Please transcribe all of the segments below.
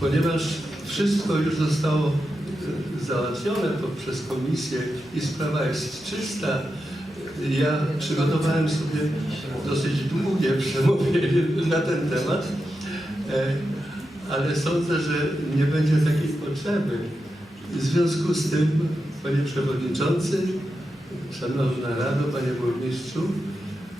ponieważ wszystko już zostało e, załatwione poprzez komisję i sprawa jest czysta, ja przygotowałem sobie dosyć długie przemówienie na ten temat, e, ale sądzę, że nie będzie takiej potrzeby. W związku z tym, panie przewodniczący, szanowna Rado, panie burmistrzu,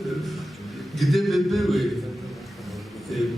e, gdyby były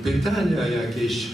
pytania jakieś,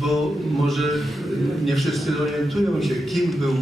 bo może e, nie wszyscy orientują się, kim był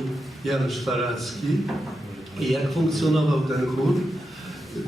Jan Szwaracki i jak funkcjonował ten chór,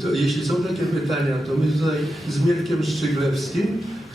to jeśli są takie pytania, to my tutaj z Mirkiem Szczyglewskim,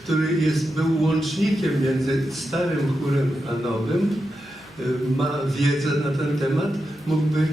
który jest, był łącznikiem między starym chórem a nowym, y, ma wiedzę na ten temat, mógłby y,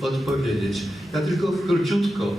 odpowiedzieć. Ja tylko króciutko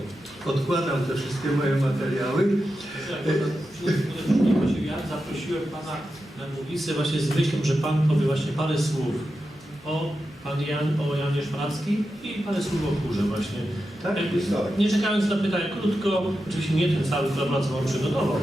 odkładam te wszystkie moje materiały. Ja zaprosiłem Pana na mównicę właśnie z myślą, że Pan powie właśnie parę słów o Pan Jan, o Janie Szwaracki i parę słów o chórze właśnie. Tak? Jakby, nie czekając na pytania, krótko, oczywiście nie ten cały kolaborator Wam przygotował.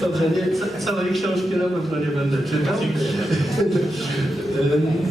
Dobrze, nie, ca- całej książki na pewno nie będę czytał.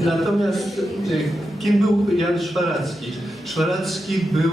Natomiast y, kim był Jan Szwaracki? Szwaracki był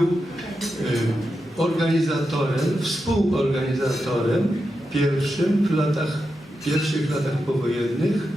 organizatorem, współorganizatorem pierwszym w latach, pierwszych latach powojennych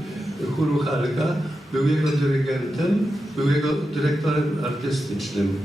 chóru Halka. Był jego dyrygentem, był jego dyrektorem artystycznym.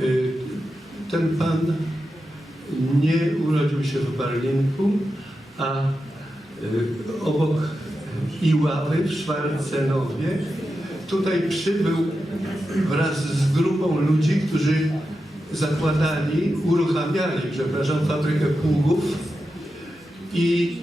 Y, Ten pan nie urodził się w Barlinku, a y, obok Iławy w Szwarcenowie tutaj przybył wraz z grupą ludzi, którzy zakładali, uruchamiali, przepraszam, fabrykę pługów i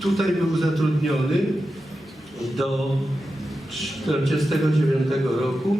tutaj był zatrudniony do 1949 roku.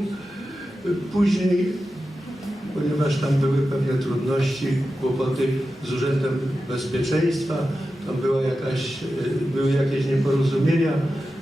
Później ponieważ tam były pewne trudności, kłopoty z Urzędem Bezpieczeństwa, tam była jakaś, e, były jakieś nieporozumienia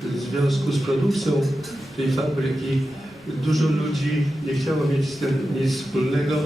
w związku z produkcją tej fabryki. Dużo ludzi nie chciało mieć z tym nic wspólnego.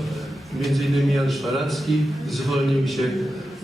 Między innymi Jan Szwaracki zwolnił się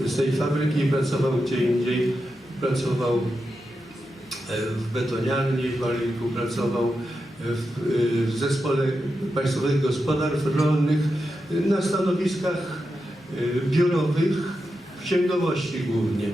z tej fabryki i pracował gdzie indziej. Pracował w betoniarni w Malinku, pracował w, w zespole państwowych gospodarstw rolnych na stanowiskach y, biurowych w księgowości głównie.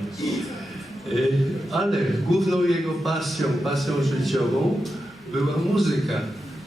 Y, Ale główną jego pasją, pasją życiową była muzyka,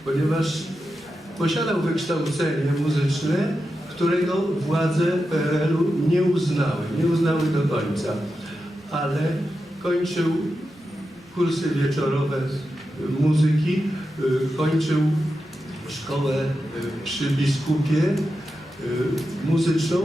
ponieważ posiadał wykształcenie muzyczne, którego władze PRL-u nie uznały, nie uznały do końca, ale kończył kursy wieczorowe muzyki, y, kończył szkołę y, przy biskupie y, muzyczną,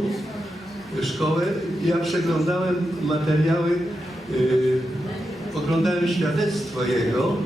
szkołę. Ja przeglądałem materiały, oglądałem świadectwo jego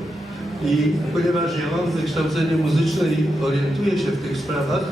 i ponieważ ja mam wykształcenie muzyczne i orientuję się w tych sprawach,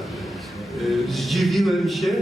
zdziwiłem się,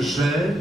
że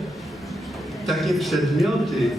takie przedmioty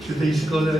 przy tej szkole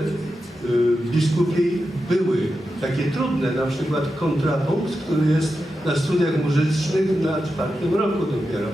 y, biskupiej były takie trudne, na przykład kontrapunkt, który jest na studiach muzycznych na czwartym roku dopiero.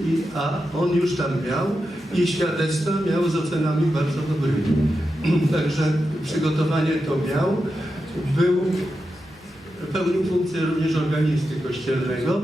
I, a on już tam miał i świadectwa miał z ocenami bardzo dobrymi. Także przygotowanie to miał. Był, pełnił funkcję również organisty kościelnego,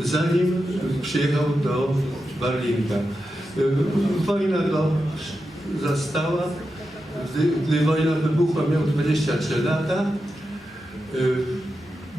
zanim przyjechał do Barlinka. Y, Wojna go zastała. Gdy, gdy wojna wybuchła, miał 23 lata. Y,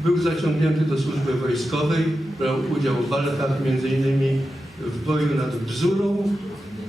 Był zaciągnięty do służby wojskowej, brał udział w walkach, innymi w boju nad Bzurą.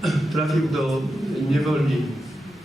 Trafił do niewoli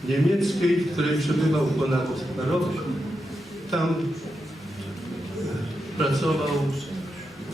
niemieckiej, w której przebywał ponad rok. Tam pracował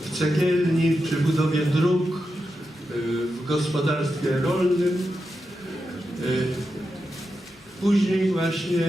w cegielni, przy budowie dróg, y, w gospodarstwie rolnym. Później właśnie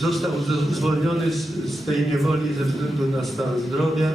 został zwolniony z, z tej niewoli ze względu na stan zdrowia,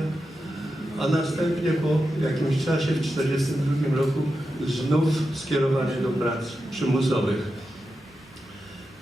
a następnie po jakimś czasie, w 1942 roku, znów skierowany do prac przymusowych.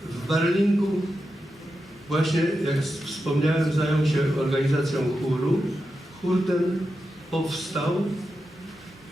W Barlingu właśnie, jak wspomniałem, zajął się organizacją chóru. Chór ten powstał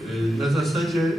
y, na zasadzie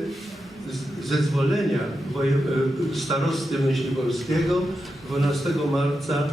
zezwolenia e, starosty Myśliborskiego 12 marca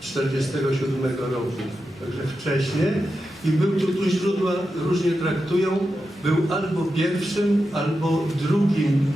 1947 roku, także wcześniej. I był tu, tu źródła różnie traktują, był albo pierwszym, albo drugim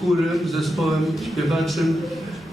chórem, zespołem śpiewaczym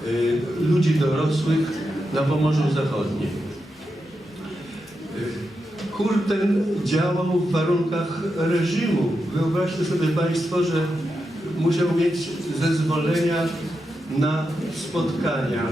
y, ludzi dorosłych na Pomorzu Zachodnim. Y, Chór ten działał w warunkach reżimu. Wyobraźcie sobie Państwo, że musiał mieć zezwolenia na spotkania,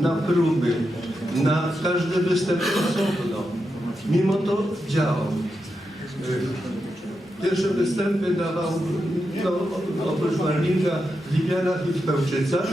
na próby, na każdy występ osobno. Mimo to działał. Y, Pierwsze występy dawał no, oprócz Marlinga w Libianach i w Pełczycach,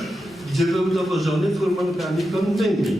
gdzie był dowożony furmankami konnymi.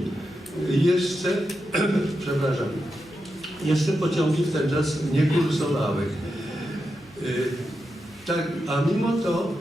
Jeszcze, przepraszam, jeszcze pociągi w ten czas nie kursowały. Tak, a mimo to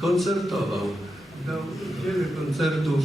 koncertował. Dał wiele koncertów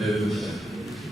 y,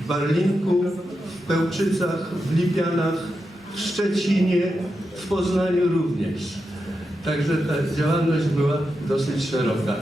w Barlinku, w Pełczycach, w Lipianach, w Szczecinie, w Poznaniu również. Także ta działalność była dosyć szeroka.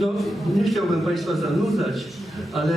No, nie chciałbym Państwa zanudzać, ale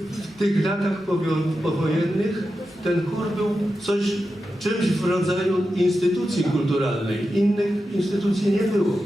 w tych latach powojennych ten chór był coś, czymś w rodzaju instytucji kulturalnej. Innych instytucji nie było.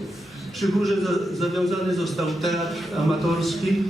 Przy chórze za, zawiązany został teatr amatorski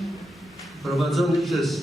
prowadzony przez y,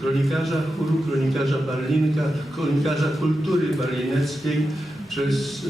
kronikarza chóru, kronikarza Barlinka, kronikarza kultury barlineckiej przez y,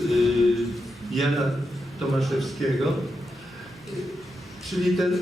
Jana Tomaszewskiego. Czyli ten,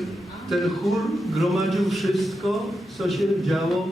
ten chór gromadził wszystko, co się działo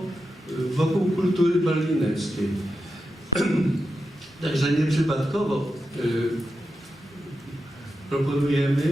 y, wokół kultury barlineckiej. Także nieprzypadkowo y, proponujemy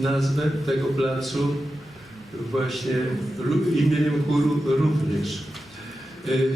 nazwę tego placu właśnie imieniem chóru również. Y,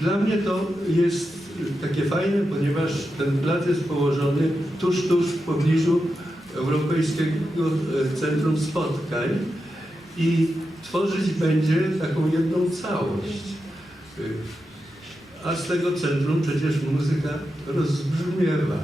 Dla mnie to jest takie fajne, ponieważ ten plac jest położony tuż, tuż w pobliżu Europejskiego e, Centrum Spotkań i tworzyć będzie taką jedną całość. A z tego centrum przecież muzyka rozbrzmiewa.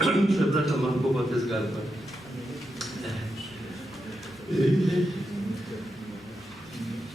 Przepraszam, mam kłopoty z gardłem.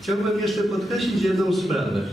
Chciałbym jeszcze podkreślić jedną sprawę.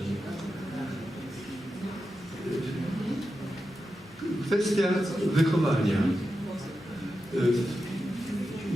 Kwestia wychowania.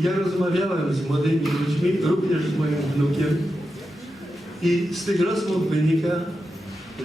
Ja rozmawiałem z młodymi ludźmi, również z moim wnukiem i z tych rozmów wynika,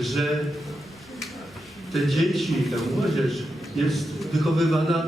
że te dzieci, ta młodzież jest wychowywana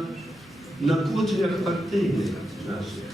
na kłótniach partyjnych naszych.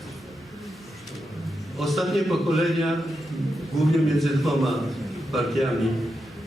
Ostatnie pokolenia, głównie między dwoma partiami,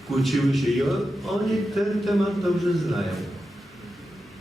kłóciły się i oni ten temat dobrze znają.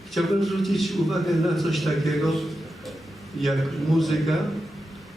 Chciałbym zwrócić uwagę na coś takiego, jak muzyka,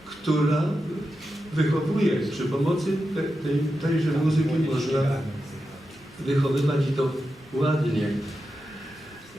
która wychowuje. Przy pomocy te, tej, tejże muzyki można wychowywać i to ładnie.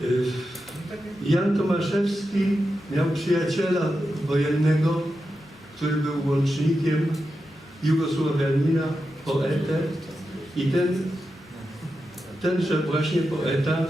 Y, Jan Tomaszewski miał przyjaciela wojennego, który był łącznikiem Jugosłowianina, poetę i ten, tenże właśnie poeta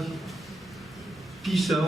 pisał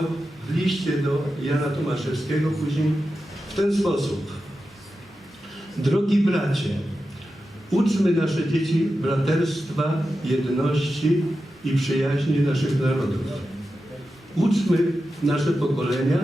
w liście do Jana Tomaszewskiego później w ten sposób. Drogi bracie, uczmy nasze dzieci braterstwa, jedności i przyjaźni naszych narodów. Uczmy nasze pokolenia,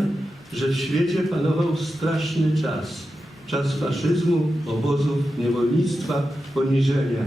że w świecie panował straszny czas. Czas faszyzmu, obozów, niewolnictwa, poniżenia.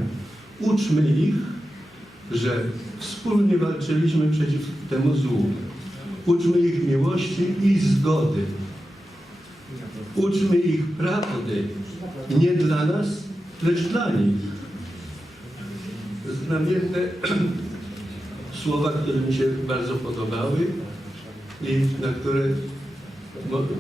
Uczmy ich, że wspólnie walczyliśmy przeciw temu złu. Uczmy ich miłości i zgody. Uczmy ich prawdy, nie dla nas, lecz dla nich. Znamienne słowa, które mi się bardzo podobały i na które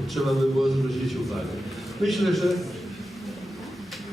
trzeba by było zwrócić uwagę. Myślę, że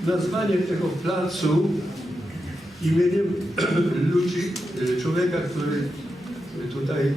nazwanie tego placu imieniem ludzi, y, człowieka, który tutaj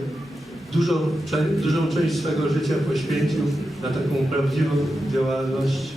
cze- dużą część swego życia poświęcił na taką prawdziwą działalność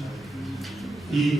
i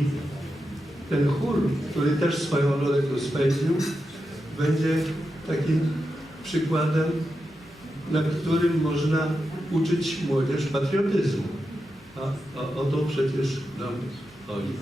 ten chór, który też swoją rolę tu spędził, będzie takim przykładem na którym można uczyć młodzież patriotyzmu. A, a o to przecież nam chodzi.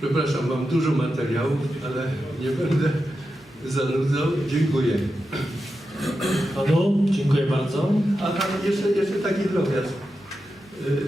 Przepraszam, mam dużo materiałów, ale nie będę zanudzał. Dziękuję. Panu, dziękuję bardzo. A jeszcze, jeszcze taki drobiazg. Y,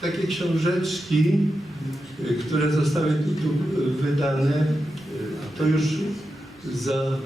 Takie książeczki, które zostały tu, wydane, y, to już za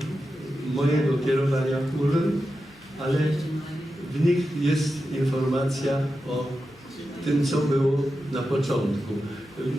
mojego kierowania kurzem, ale w nich jest informacja o tym, co było na początku.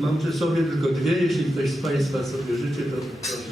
Mam przy sobie tylko dwie, jeśli ktoś z Państwa sobie życzy, to proszę.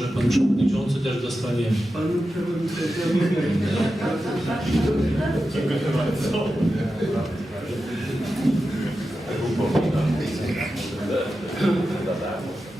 Może pan przewodniczący też dostanie. Panu Przewodniczącemu. Dziękuję bardzo.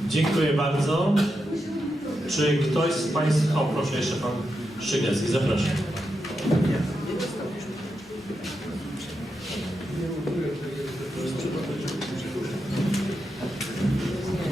Dziękuję bardzo. Czy ktoś z Państwa... O, proszę, jeszcze Pan Szczygielski, zapraszam.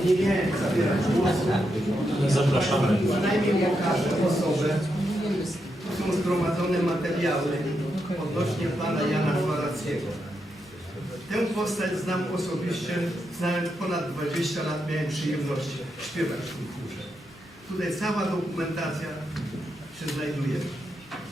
Nie miałem zabierać Zapraszamy. Najmniej okażę osobę. Są zgromadzone materiały odnośnie pana Jana Szwarackiego. Tę postać znam osobiście, znałem ponad 20 lat, miałem przyjemność śpiewać w tym chórze. Tutaj cała dokumentacja się znajduje.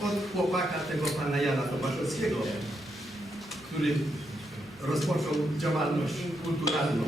Od chłopaka tego pana Jana Tomaszewskiego, który rozpoczął działalność kulturalną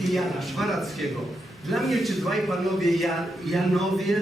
i Jana Szwarackiego. Dla mnie ci dwaj panowie Jan, Janowie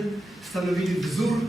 stanowili wzór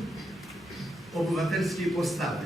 obywatelskiej postawy.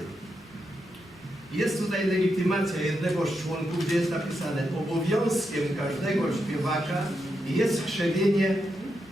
Jest tutaj legitymacja jednego z członków, gdzie jest napisane obowiązkiem każdego śpiewaka jest krzewienie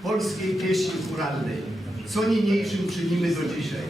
polskiej pieśni chóralnej, co niniejszym czynimy do dzisiaj.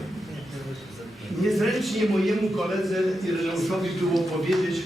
Niezręcznie mojemu koledze Ireneuszowi było powiedzieć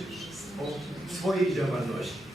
o swojej działalności.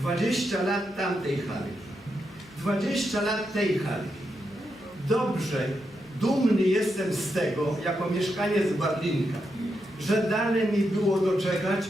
20 lat tamtej hali, 20 lat tej hali. Dobrze, dumny jestem z tego, jako mieszkaniec Barlinka, że dane mi było doczekać,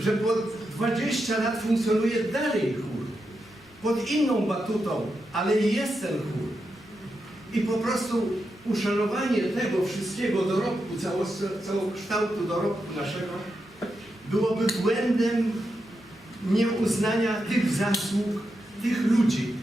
że po 20 lat funkcjonuje dalej chór. Pod inną batutą, ale jest chór. I po prostu uszanowanie tego wszystkiego dorobku, cało- całokształtu dorobku naszego byłoby błędem nieuznania tych zasług, tych ludzi.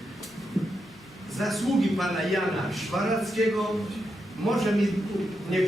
Zasługi pana Jana Szwarackiego może mi nie,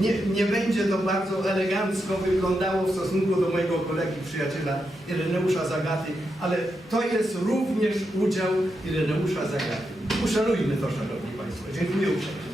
nie, nie będzie to bardzo elegancko wyglądało w stosunku do mojego kolegi, przyjaciela Ireneusza Zagaty, ale to jest również udział Ireneusza Zagaty. Uszanujmy to, Szanowni Państwo. Dziękuję uprzejmie.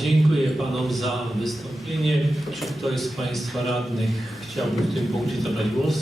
Dziękuję Panom za wystąpienie. Czy ktoś z Państwa radnych chciałby w tym punkcie zabrać głos?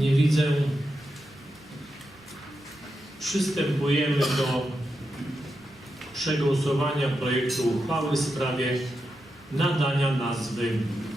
Nie widzę. Przystępujemy do przegłosowania projektu uchwały w sprawie nadania nazwy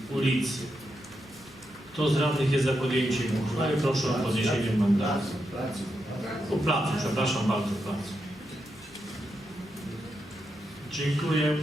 ulicy. Kto z radnych jest za podjęciem uchwały? Proszę o podniesienie mandatu. O placu, przepraszam bardzo, placu. Dziękuję.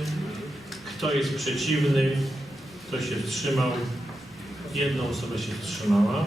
Kto jest przeciwny? Kto się wstrzymał? Jedna osoba się wstrzymała.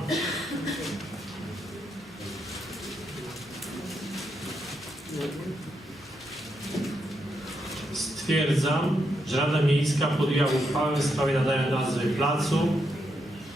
Stwierdzam, że Rada Miejska podjęła uchwałę w sprawie nadania nazwy placu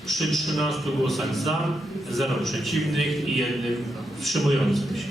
przy 13 głosach za, 0 przeciwnych i jednym wstrzymującym się.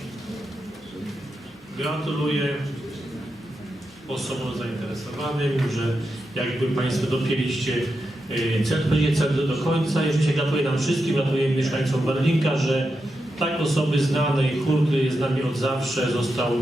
Gratuluję osobom zainteresowanym, że jakby Państwo dopięliście cel, będzie cel do, końca. Jeszcze gratuluję nam wszystkim, gratuluję mieszkańcom Barlinka, że tak osoby znane i chór, który jest z nami od zawsze, został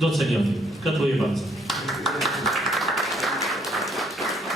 doceniony. Gratuluję bardzo.